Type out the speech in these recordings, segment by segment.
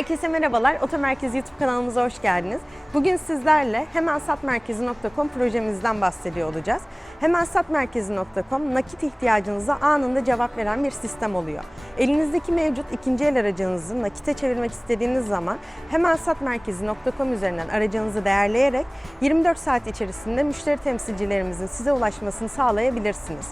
Herkese merhabalar. Otomerkez YouTube kanalımıza hoş geldiniz. Bugün sizlerle hemensatmerkezi.com projemizden bahsediyor olacağız. Hemensatmerkezi.com nakit ihtiyacınıza anında cevap veren bir sistem oluyor. Elinizdeki mevcut ikinci el aracınızı nakite çevirmek istediğiniz zaman hemensatmerkezi.com üzerinden aracınızı değerleyerek 24 saat içerisinde müşteri temsilcilerimizin size ulaşmasını sağlayabilirsiniz.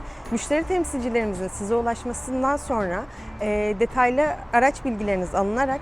Müşteri temsilcilerimizin size ulaşmasından sonra e, detaylı araç bilgileriniz alınarak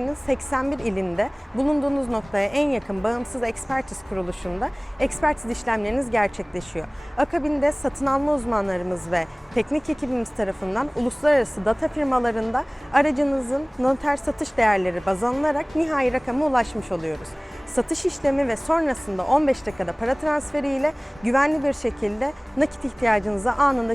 Türkiye'nin 81 ilinde bulunduğunuz noktaya en yakın bağımsız ekspertiz kuruluşunda ekspertiz işlemleriniz gerçekleşiyor. Akabinde satın alma uzmanlarımız ve teknik ekibimiz tarafından uluslararası data firmalarında aracınızın noter satış değerleri baz alınarak nihai rakama ulaşmış oluyoruz. Satış işlemi ve sonrasında 15 dakikada para transferi ile güvenli bir şekilde nakit ihtiyacınıza anında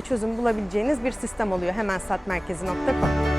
çözüm bulabileceğiniz bir sistem oluyor hemen satmerkezi.com.